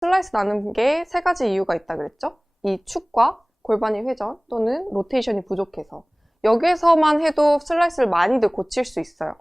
슬라이스 나는 게 세 가지 이유가 있다 그랬죠? 이 축과 골반이 회전 또는 로테이션이 부족해서 여기에서만 해도 슬라이스를 많이들 고칠 수 있어요.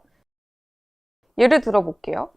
예를 들어 볼게요.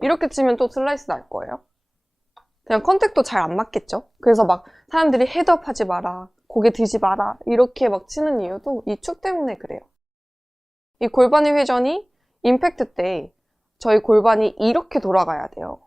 이렇게 치면 또 슬라이스 날 거예요. 그냥 컨택도 잘 안 맞겠죠? 그래서 막 사람들이 헤드업 하지 마라, 고개 들지 마라, 이렇게 막 치는 이유도 이 축 때문에 그래요. 이 골반의 회전이 임팩트 때 저희 골반이 이렇게 돌아가야 돼요.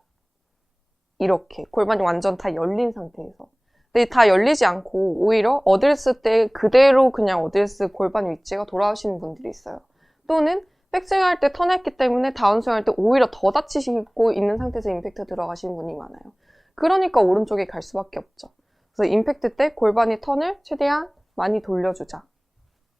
이렇게. 골반이 완전 다 열린 상태에서. 근데 다 열리지 않고 오히려 어드레스 때 그대로 그냥 어드레스 골반 위치가 돌아오시는 분들이 있어요. 또는 백스윙 할 때 턴했기 때문에 다운스윙 할 때 오히려 더 다치시고 있는 상태에서 임팩트 들어가시는 분이 많아요. 그러니까 오른쪽에 갈 수밖에 없죠. 그래서 임팩트 때 골반이 턴을 최대한 많이 돌려주자.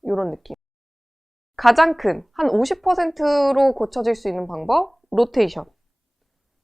이런 느낌. 가장 큰, 한 50%로 고쳐질 수 있는 방법, 로테이션.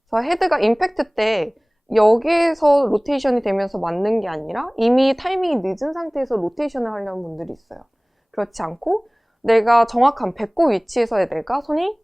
그래서 헤드가 임팩트 때 여기에서 로테이션이 되면서 맞는 게 아니라 이미 타이밍이 늦은 상태에서 로테이션을 하려는 분들이 있어요. 그렇지 않고 내가 정확한 배꼽 위치에서의 내가 손이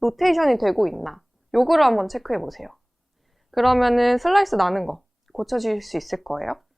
로테이션이 되고 있나. 요거를 한번 체크해 보세요. 그러면은 슬라이스 나는 거 고쳐질 수 있을 거예요.